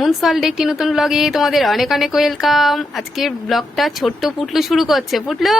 মুনসল্ড একটি নতুন ব্লগে তোমাদের অনেক অনেক ওয়েলকাম আজকের ব্লগটা ছোট্ট পুটলু শুরু করছে। পুটলু?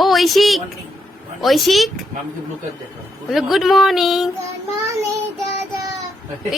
ও ঐশিক। ঐশিক? Good morning.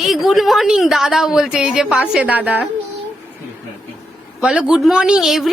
এই গুড মর্নিং দাদা বলছে এই যে পাশে দাদা। বলো গুড মর্নিং Nina.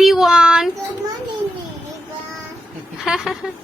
কোথায়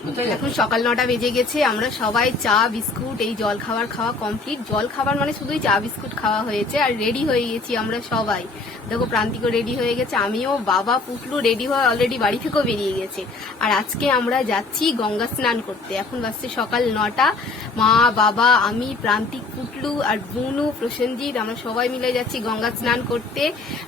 এখন সকাল নটা বেজে গেছে, আমরা সবাই চা, বিস্কুট, এই জল খাবার খাওয়া কমপ্লিট জল খাবার মানে শুধুই চা, বিস্কুট খাওয়া হয়েছে আর রেডি হয়ে গেছি আমরা সবাই। দেখো, প্রান্তিকও রেডি হয়ে গেছে, আমিও, বাবা, পুটলু রেডি হয়ে অলরেডি বাড়ি থেকেও বেরিয়ে গেছে। আর আজকে আমরা যাচ্ছি গঙ্গা স্নান করতে। এখন বাসছে সকাল নটা। মা, বাবা, আমি, প্রান্তিক, পুটলু আর বুনু, প্রসেনজিৎ, আমরা সবাই মিলে যাচ্ছি গঙ্গা স্নান করতে।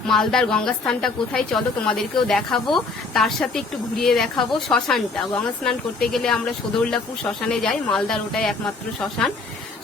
মালদার গঙ্গা স্থানটা কোথায়? চলো তোমাদেরকেও দেখাবো। তার সাথে একটু ঘুরিয়ে দেখাবো শ্মশানটা। গঙ্গা স্নান করতে গেলে আমরা সদরলাপুর শ্মশানে যাই, মালদার ওটাই একমাত্র শ্মশান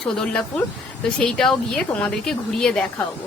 সদরলাপুর তো সেইটাও গিয়ে তোমাদেরকে ঘুরিয়ে দেখাবো।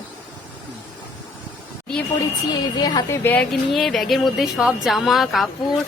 দিয়ে পড়েছি এই যে হাতে ব্যাগ নিয়ে, ব্যাগের মধ্যে সব জামা, কাপড়,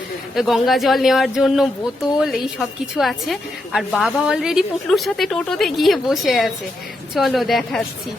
গঙ্গা জল নেওয়ার জন্য বোতল, এই সব কিছু আছে। আর বাবা অলরেডি পুটলুর সাথে টোটোতে গিয়ে বসে আছে। চলো দেখাচ্ছি।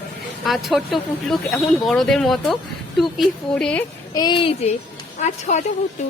আর ছোট্ট পুটলু এমন বড়দের মতো, টুপি পরে, এই যে, আর ছটা পুটলু।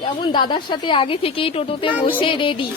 যেমন দাদার সাথে আগে থেকেই টোটোতে বসে রেডি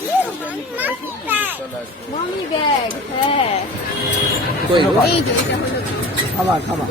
মামি ব্যাগ হ্যাঁ। এই যে এটা হলো খাবার খাবার।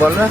বল না।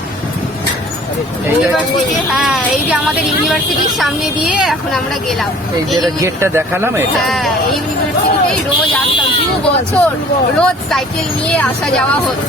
ইউনিভার্সিটি হ্যাঁ এই যে আমাদের ইউনিভার্সিটির সামনে দিয়ে এখন আমরা গেলাম। এই যে এই- গেটটা দেখালাম এটা। হ্যাঁ এই ইউনিভার্সিটিতেই রোজ আসতাম দু বছর রোজ সাইকেল নিয়ে আসা যাওয়া হতো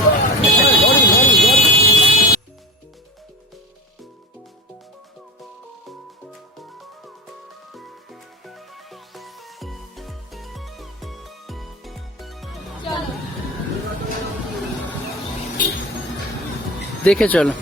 দেখে চলো।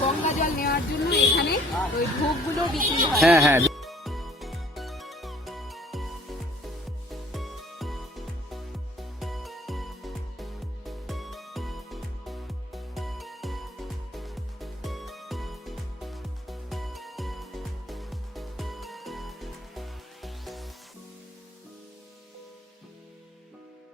গঙ্গা জল নেওয়ার জন্য এখানে ওই ভোগগুলো বিক্রি হয়। হ্যাঁ হ্যাঁ।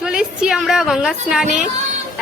চলে এসেছি আমরা গঙ্গা স্নানে।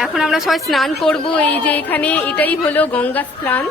এখন আমরা সবাই স্নান করব। এই যে এখানে এটাই হলো গঙ্গা স্নান।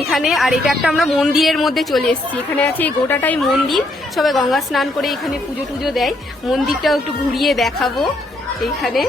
এখানে, আর এটা একটা আমরা মন্দিরের মধ্যে চলে এসেছি। এখানে আছে এই গোটাটাই মন্দির। সবাই গঙ্গা স্নান করে এখানে পুজো টুজো দেয়। মন্দিরটাও একটু ঘুরিয়ে দেখাবো এইখানে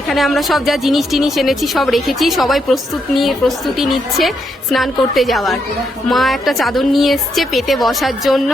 এখানে আমরা সব যা জিনিস টিনিস এনেছি, সব রেখেছি। সবাই প্রস্তুত নিয়ে, প্রস্তুতি নিচ্ছে স্নান করতে যাওয়ার। মা একটা চাদর নিয়ে এসছে পেতে বসার জন্য।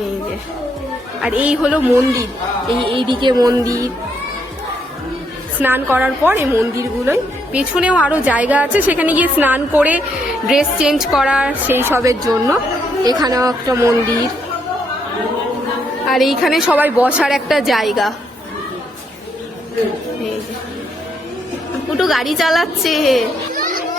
এই যে। আর এই হলো মন্দির। এই এইদিকে মন্দির। স্নান করার পর এই মন্দিরগুলোই পেছনেও আরও জায়গা আছে, সেখানে গিয়ে স্নান করে ড্রেস চেঞ্জ করার সেই সবের জন্য। এখানেও একটা মন্দির। আর এইখানে সবাই বসার একটা জায়গা। পুটু গাড়ি চালাচ্ছে।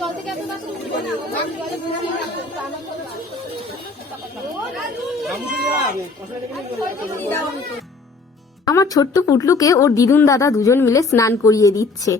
জল থেকে আমার ছোট্ট পুটলুকে ওর দিদুন দাদা দুজন মিলে স্নান করিয়ে দিচ্ছে।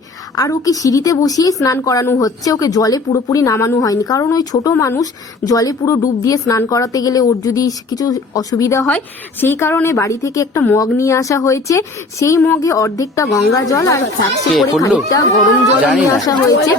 আর ওকে সিঁড়িতে বসিয়ে স্নান করানো হচ্ছে। ওকে জলে পুরোপুরি নামানো হয়নি। কারণ ওই ছোট মানুষ জলে পুরো ডুব দিয়ে স্নান করাতে গেলে ওর যদি কিছু অসুবিধা হয় সেই কারণে বাড়ি থেকে একটা মগ নিয়ে আসা হয়েছে। সেই মগে অর্ধেকটা গঙ্গা জল আর ফ্লাক্সে কে, করে খানিকটা গরম জল নিয়ে আসা হয়েছে।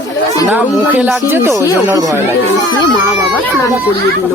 বসিয়ে মা বাবা স্নান করিয়ে দিল।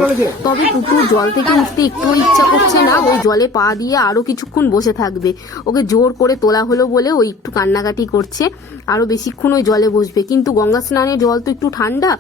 তবে পুকুর জল থেকে উঠতে একটু ইচ্ছা করছে না। ওই জলে পা দিয়ে আরও কিছুক্ষণ বসে থাকবে। ওকে জোর করে তোলা হলো বলে ওই একটু কান্নাকাটি করছে, আরও বেশিক্ষণ ওই জলে বসবে। কিন্তু গঙ্গা স্নানের জল তো একটু ঠান্ডা,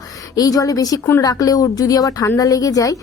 এই জলে বেশিক্ষণ রাখলে ওর যদি আবার ঠান্ডা লেগে যায়,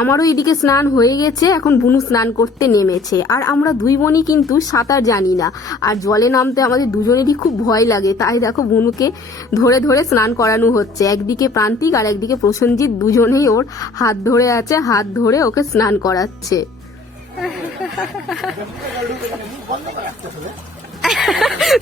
আমারও এদিকে স্নান হয়ে গেছে, এখন বুনু স্নান করতে নেমেছে। আর আমরা দুই বোনই কিন্তু সাঁতার জানি না, আর জলে নামতে আমাদের দুজনেরই খুব ভয় লাগে। তাই দেখো বুনুকে ধরে ধরে স্নান করানো হচ্ছে। একদিকে প্রান্তিক আর একদিকে প্রসেনজিৎ, দুজনেই ওর হাত ধরে আছে, হাত ধরে ওকে স্নান করাচ্ছে।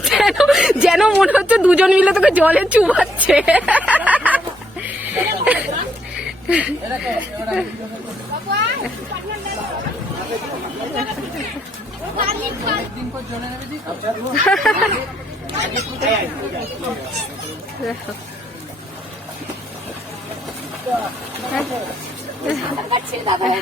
যেন যেন মনে হচ্ছে দুজন মিলে তোকে জলে চুবাচ্ছে।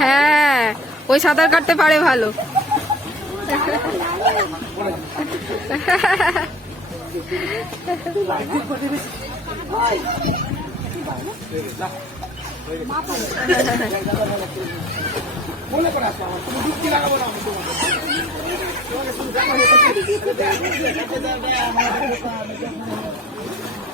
হ্যাঁ ওই সাঁতার কাটতে পারে ভালো।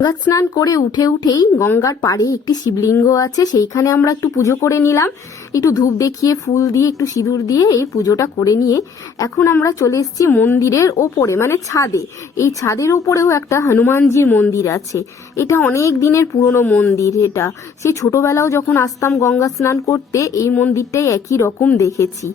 গঙ্গা স্নান করে উঠে উঠেই গঙ্গার পাড়ে একটি শিবলিঙ্গ আছে, সেইখানে আমরা একটু পুজো করে নিলাম। একটু ধূপ দেখিয়ে, ফুল দিয়ে, একটু সিঁদুর দিয়ে এই পুজোটা করে নিয়ে এখন আমরা চলে এসেছি মন্দিরের ওপরে মানে ছাদে। এই ছাদের ওপরেও একটা হনুমানজির মন্দির আছে। এটা অনেক দিনের পুরনো মন্দির এটা। সে ছোটবেলাও যখন আসতাম গঙ্গা স্নান করতে, এই মন্দিরটাই একই রকম দেখেছি।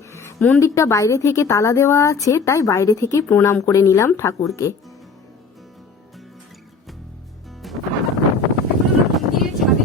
মন্দিরটা বাইরে থেকে তালা দেওয়া আছে, তাই বাইরে থেকে প্রণাম করে নিলাম ঠাকুরকে।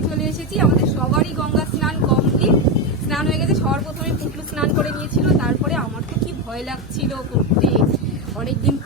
চলে এসেছি। আমাদের সবারই গঙ্গা স্নান স্নান হয়ে গেছে স্নান করে নিয়েছিল, তারপরে আমার তো কি ভয় লাগছিল করতে।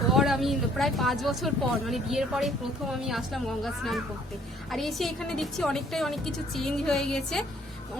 পর আমি, প্রায় পাঁচ বছর পর মানে বিয়ের পরে প্রথম আমি আসলাম গঙ্গা স্নান করতে। আর এসে এখানে দেখছি অনেকটাই অনেক কিছু চেঞ্জ হয়ে গেছে।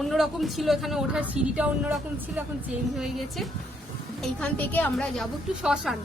অন্যরকম ছিল এখানে, ওঠার সিঁড়িটা অন্যরকম ছিল, এখন চেঞ্জ হয়ে গেছে। এইখান থেকে আমরা যাব একটু শ্মশান।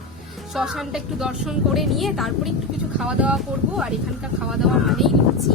শ্মশানটা একটু দর্শন করে নিয়ে তারপরে একটু কিছু খাওয়া দাওয়া করব, আর এখানকার খাওয়া দাওয়া মানেই লুচি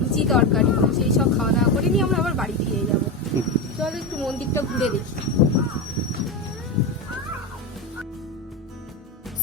লুচি তরকারি। সেই সব খাওয়া দাওয়া করে নিয়ে আমরা আবার বাড়ি ফিরে যাব। চলো একটু মন্দিরটা ঘুরে দেখি।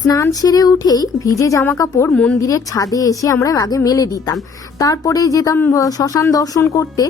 স্নান সেরে উঠেই ভিজে জামা কাপড় মন্দিরের ছাদে এসে আমরা আগে মেলে দিতাম। তারপরে যেতাম শ্মশান দর্শন করতে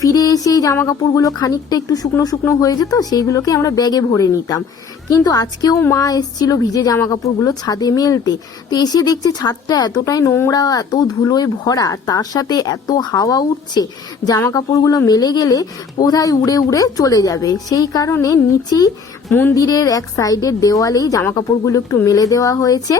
ফিরে এসে এই জামা কাপড়গুলো খানিকটা একটু শুকনো শুকনো হয়ে যেত, সেইগুলোকে আমরা ব্যাগে ভরে নিতাম। কিন্তু আজকেও মা এসছিল ভিজে জামা কাপড়গুলো ছাদে মেলতে। তো এসে দেখছে ছাদটা এতটাই নোংরা, এত ধুলোয় ভরা তার সাথে এত হাওয়া উঠছে। জামা কাপড়গুলো মেলে গেলে কোথায় উড়ে উড়ে চলে যাবে। সেই কারণে নিচেই মন্দিরের এক সাইডের দেওয়ালেই জামা কাপড়গুলো একটু মেলে দেওয়া হয়েছে।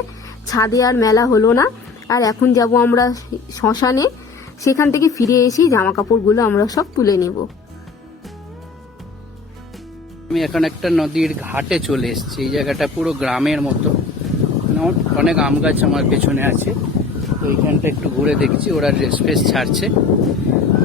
ছাদে আর মেলা হলো না। আর এখন যাব আমরা শ্মশানে। সেখান থেকে ফিরে এসে জামা কাপড়গুলো আমরা সব তুলে নেব। আমি এখন একটা নদীর ঘাটে চলে এসেছি। এই জায়গাটা পুরো গ্রামের মতো। মানে অনেক আম গাছ আমার পেছনে আছে। তো এইখানটা একটু ঘুরে দেখছি, ওরা রেসপেস ছাড়ছে।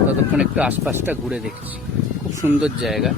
ততক্ষণ একটু আশপাশটা ঘুরে দেখছি। খুব সুন্দর জায়গা।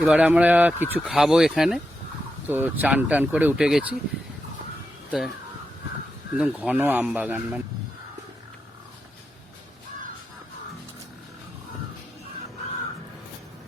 এবার আমরা কিছু খাব এখানে। তো চান টান করে উঠে গেছি। তা একদম ঘন আম বাগান মানে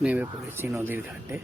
নেমে পড়েছি নদীর ঘাটে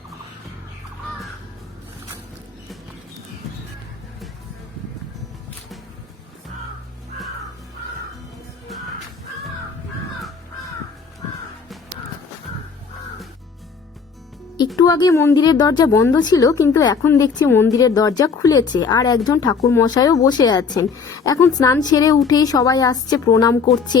একটু আগে মন্দিরের দরজা বন্ধ ছিল, কিন্তু এখন দেখছি মন্দিরের দরজা খুলেছে আর একজন ঠাকুর মশাইও বসে আছেন। এখন স্নান সেরে উঠেই সবাই আসছে, প্রণাম করছে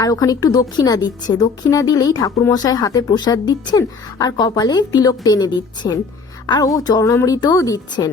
আর ওখানে একটু দক্ষিণা দিচ্ছে। দক্ষিণা দিলেই ঠাকুর মশাই হাতে প্রসাদ দিচ্ছেন আর কপালে তিলক টেনে দিচ্ছেন আর ও চরণামৃতও দিচ্ছেন।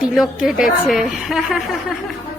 তিলক কেটেছে।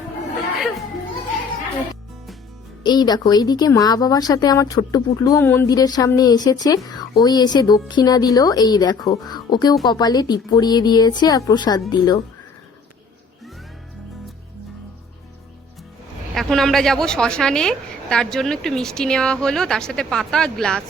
এই দেখো, এইদিকে মা বাবার সাথে আমার ছোট্ট পুটলুও মন্দিরের সামনে এসেছে। ওই এসে দক্ষিণা দিল, এই দেখো, ওকেও কপালে টিপ পরিয়ে দিয়েছে আর প্রসাদ দিল। এখন আমরা যাব শ্মশানে, তার জন্য একটু মিষ্টি নেওয়া হলো, তার সাথে পাতা, গ্লাস।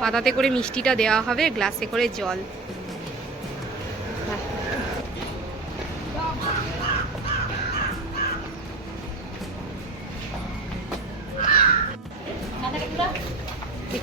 পাতাতে করে মিষ্টিটা দেওয়া হবে, গ্লাসে করে জল।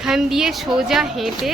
এখান দিয়ে সোজা হেঁটে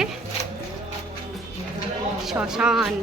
শ্মশান।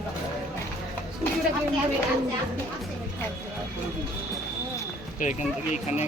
তো এখান থেকে এখানে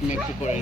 আমি করে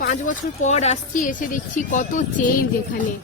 পাঁচ বছর পর আসছি এসে দেখছি কত চেঞ্জ এখানে।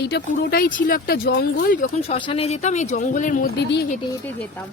এইটা পুরোটাই ছিল একটা জঙ্গল। যখন শ্মশানে যেতাম এই জঙ্গলের মধ্যে দিয়ে হেঁটে হেঁটে যেতাম।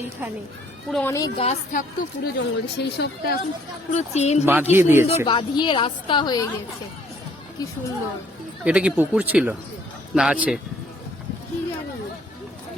এইখানে। পুরো অনেক গাছ থাকতো পুরো জঙ্গলে। সেই সবটা এখন পুরো চেঞ্জ বাঁধিয়ে দিয়েছে। বাঁধিয়ে রাস্তা হয়ে গেছে। কি সুন্দর। এটা কি পুকুর ছিল? না আছে। কি জানি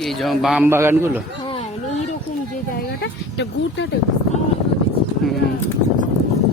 এই বাম বাগানগুলো? হ্যাঁ এইরকম যে জায়গাটা এটা গোটাটা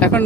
এখন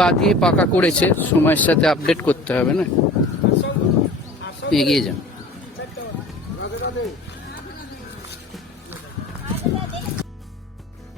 বাদিয়ে পাকা করেছে। সময়ের সাথে আপডেট করতে হবে না? এগিয়ে যান।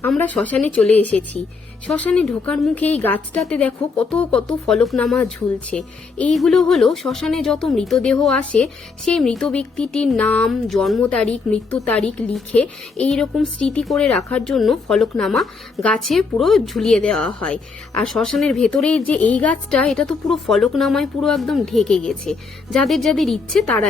আমরা শ্মশানে চলে এসেছি। শ্মশানে ঢোকার মুখে এই গাছটাতে দেখো কত কত ফলকনামা ঝুলছে। এইগুলো হলো শ্মশানে যত মৃতদেহ আসে, সেই মৃত ব্যক্তিটির নাম, জন্ম তারিখ, মৃত্যু তারিখ লিখে এই রকম স্মৃতি করে রাখার জন্য ফলকনামা গাছে পুরো ঝুলিয়ে দেওয়া হয়। আর শ্মশানের ভেতরে যে এই গাছটা, এটা তো পুরো ফলকনামায় পুরো একদম ঢেকে গেছে। যাদের যাদের ইচ্ছে তারা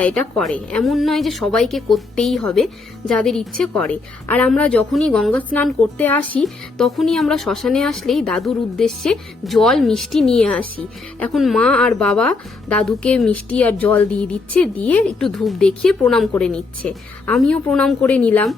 এটা করে। এমন নয় যে সবাইকে করতেই হবে, যাদের ইচ্ছে করে। আর আমরা যখনই গঙ্গা স্নান করতে আসি, তখনই আমরা শ্মশানে আসলেই দাদুর উদ্দেশ্যে জল মিষ্টি নিয়ে আসি। এখন মা আর বাবা দাদুকে মিষ্টি আর জল দিয়ে দিচ্ছে, দিয়ে একটু ধূপ দেখিয়ে প্রণাম করে নিচ্ছে। আমিও প্রণাম করে নিলাম।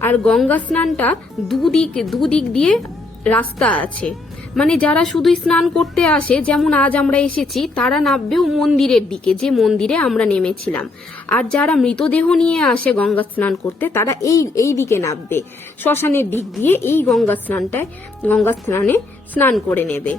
আর গঙ্গা স্নানটা দুদিক দুদিক দিয়ে রাস্তা আছে। মানে যারা শুধুই স্নান করতে আসে, যেমন আজ আমরা এসেছি, তারা নামবেও মন্দিরের দিকে, যে মন্দিরে আমরা নেমেছিলাম। আর যারা মৃতদেহ নিয়ে আসে গঙ্গা স্নান করতে, তারা এই এই দিকে নামবে। শ্মশানের দিক দিয়ে এই গঙ্গা স্নানটায়, গঙ্গা স্নানে স্নান করে নেবে।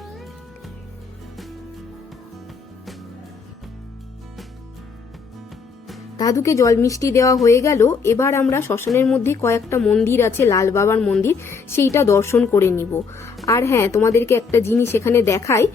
দাদুকে জল মিষ্টি দেওয়া হয়ে গেল। এবার আমরা শ্মশানের মধ্যে কয়েকটা মন্দির আছে, লাল বাবার মন্দির, সেইটা দর্শন করে নিব। আর হ্যাঁ তোমাদেরকে একটা জিনিস এখানে দেখাই।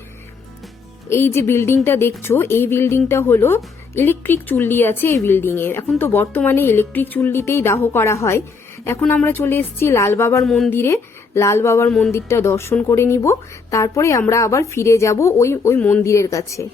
এই যে বিল্ডিংটা দেখছ, এই বিল্ডিংটা হলো ইলেকট্রিক চুল্লি আছে এই বিল্ডিং এর এখন তো বর্তমানে ইলেকট্রিক চুল্লিতেই দাহ করা হয়। এখন আমরা চলে এসেছি লাল বাবার মন্দিরে। লাল বাবার মন্দিরটা দর্শন করে নিব। তারপরে আমরা আবার ফিরে যাব ওই ওই মন্দিরের কাছে।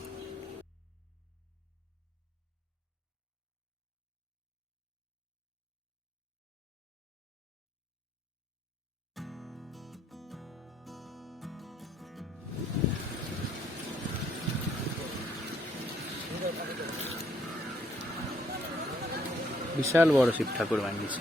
বিশাল বড় শিব ঠাকুর বানিয়েছে।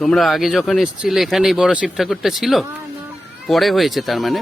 তোমরা আগে যখন এসেছিলে এখানে এই বড় শিব ঠাকুরটা ছিল? পরে হয়েছে তার মানে?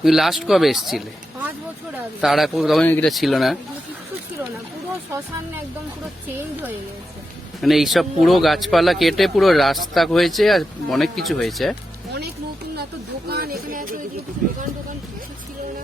তুমি লাস্ট কবে এসেছিলে? পাঁচ বছর আগে। তার তখন এটা ছিল না? এগুলো কিচ্ছু ছিল না। পুরো শ্মশান একদম পুরো চেঞ্জ হয়ে গেছে। মানে এইসব পুরো গাছপালা কেটে পুরো রাস্তা হয়েছে আর অনেক কিছু হয়েছে। অনেক নতুন এত দোকান এখানে এত দোকান দোকান কিছু ছিল না।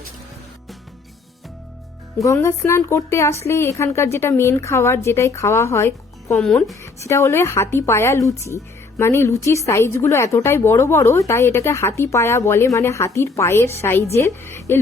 গঙ্গা স্নান করতে আসলে এখানকার যেটা মেন খাবার যেটাই খাওয়া হয় কমন সেটা হলো হাতি পায়া লুচি। মানে লুচির সাইজগুলো এতটাই বড় বড়, তাই এটাকে হাতি পায়া বলে মানে হাতির পায়ের সাইজের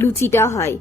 লুচিটা হয়।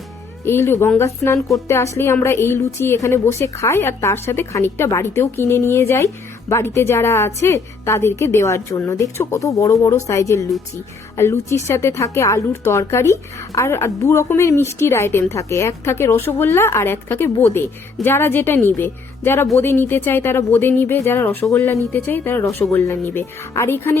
এই গঙ্গা স্নান করতে আসলেই আমরা এই লুচি এখানে বসে খাই আর তার সাথে খানিকটা বাড়িতেও কিনে নিয়ে যাই। বাড়িতে যারা আছে, তাদেরকে দেওয়ার জন্য। দেখছ কত বড় বড় সাইজের লুচি। আর লুচির সাথে থাকে আলুর তরকারি আর দু রকমের মিষ্টির আইটেম থাকে। এক থাকে রসগোল্লা আর এক থাকে বোদে। যারা যেটা নিবে। যারা বোদে নিতে চায় তারা বোদে নিবে। যারা রসগোল্লা নিতে চায় তারা রসগোল্লা নিবে। আর এখানে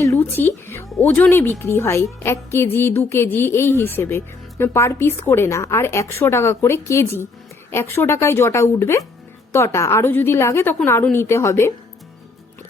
লুচি ওজনে বিক্রি হয়। এক কেজি, দু কেজি, এই হিসেবে। পার পিস করে না আর একশো টাকা করে কেজি। একশো টাকায় জটা উঠবে তটা। আরও যদি লাগে তখন আরও নিতে হবে।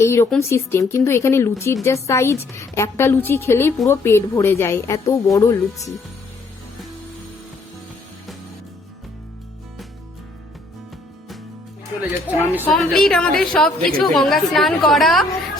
এই রকম সিস্টেম কিন্তু এখানে লুচির যা সাইজ একটা লুচি খেলেই পুরো পেট ভরে যায়। এত বড় লুচি। কমপ্লিট আমাদের সব কিছু গঙ্গা স্নান করা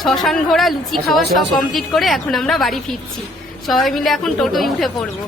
শ্মশান ঘোরা লুচি খাওয়া সব কমপ্লিট করে এখন আমরা বাড়ি ফিরছি। সবাই মিলে এখন টোটোয় উঠে পড়ব।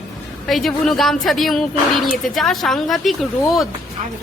এই যে বুনু গামছা দিয়ে মুখ মুড়ি নিয়েছে। যা সাংঘাতিক রোদ।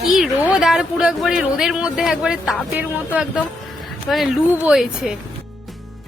কি রোদ, আর পুরো একবারে রোদের মধ্যে একবারে তাপের মতো একদম মানে লু বইছে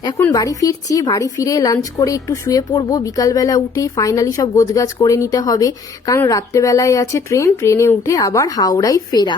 এখন বাড়ি ফিরছি, বাড়ি ফিরে লাঞ্চ করে একটু শুয়ে পড়ব। বিকালবেলা উঠেই ফাইনালি সব গোছগাছ করে নিতে হবে। কারণ রাত্রেবেলায় আছে ট্রেন ট্রেনে উঠে আবার হাওড়ায় ফেরা।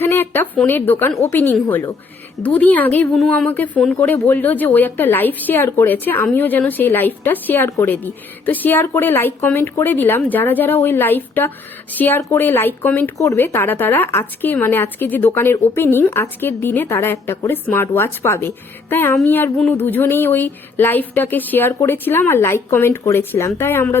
একটা ফোনের দোকান ওপেনিং হলো। দুদিন আগেই বুনু আমাকে ফোন করে বলল যে, ওই একটা লাইভ শেয়ার করেছে, আমিও যেন সেই লাইভটা শেয়ার করে দিই। তো শেয়ার করে লাইক কমেন্ট করে দিলাম। যারা যারা ওই লাইভটা শেয়ার করে লাইক কমেন্ট করবে, তারা তারা আজকে মানে আজকে যে দোকানের ওপেনিং আজকের দিনে তারা একটা করে স্মার্ট ওয়াচ পাবে। তাই আমি আর বুনু দুজনেই ওই লাইভটাকে শেয়ার করেছিলাম আর লাইক কমেন্ট করেছিলাম। তাই আমরা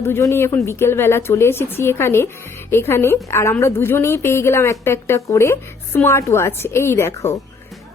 দুজনেই এখন বিকেলবেলা চলে এসেছি এখানে। এখানে। আর আমরা দুজনেই পেয়ে গেলাম একটা একটা করে স্মার্ট ওয়াচ এই দেখো,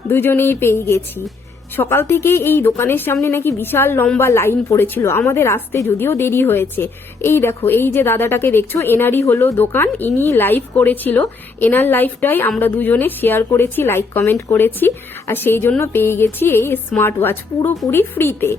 দুজনেই পেয়ে গেছি। সকাল থেকে এই দোকানের সামনে নাকি বিশাল লম্বা লাইন পড়েছিল। আমাদের আসতে যদিও দেরি হয়েছে। এই দেখো, এই যে দাদাটাকে দেখছ, এনারই হলো দোকান। ইনি লাইভ করেছিল। এনার লাইভটাই আমরা দুজনে শেয়ার করেছি লাইক কমেন্ট করেছি। আর সেই জন্য পেয়ে গেছি এই স্মার্ট ওয়াচ পুরোপুরি ফ্রিতে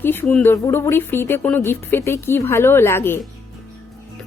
কি সুন্দর, পুরোপুরি ফ্রিতে কোনো গিফট পেতে কি ভালো লাগে।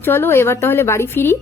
চলো এবার তাহলে বাড়ি ফিরি।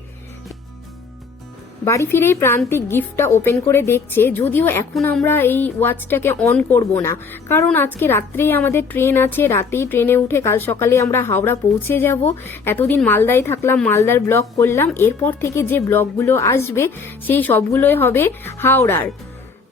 বাড়ি ফিরেই প্রান্তিক গিফটটা ওপেন করে দেখছে, যদিও এখন আমরা এই ওয়াচটাকে অন করব না। কারণ আজকে রাত্রেই আমাদের ট্রেন আছে, রাতেই ট্রেনে উঠে কাল সকালে আমরা হাওড়া পৌঁছে যাব। এতদিন মালদায় থাকলাম, মালদার ব্লগ করলাম, এরপর থেকে যে ব্লগগুলো আসবে, সেই সবগুলোই হবে হাওড়ার।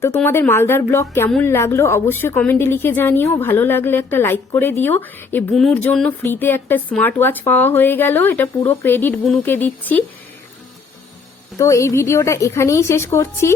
তো তোমাদের মালদার ব্লগ কেমন লাগল অবশ্যই কমেন্টে লিখে জানিও। ভালো লাগলে একটা লাইক করে দিও। এই বুনুর জন্য ফ্রিতে একটা স্মার্ট ওয়াচ পাওয়া হয়ে গেল। এটা পুরো ক্রেডিট বুনুকে দিচ্ছি। তো এই ভিডিওটা এখানেই শেষ করছি।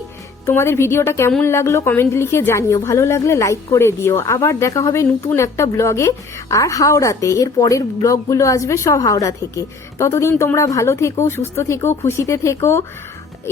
তোমাদের ভিডিওটা কেমন লাগল কমেন্ট লিখে জানিও। ভালো লাগলে লাইক করে দিও। আবার দেখা হবে নতুন একটা ব্লগে আর হাওড়াতে। এর পরের ব্লগগুলো আসবে সব হাওড়া থেকে। ততদিন তোমরা ভালো থেকো, সুস্থ থেকো, খুশিতে থেকো।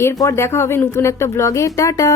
এরপর দেখা হবে নতুন একটা ব্লগে। টাটা!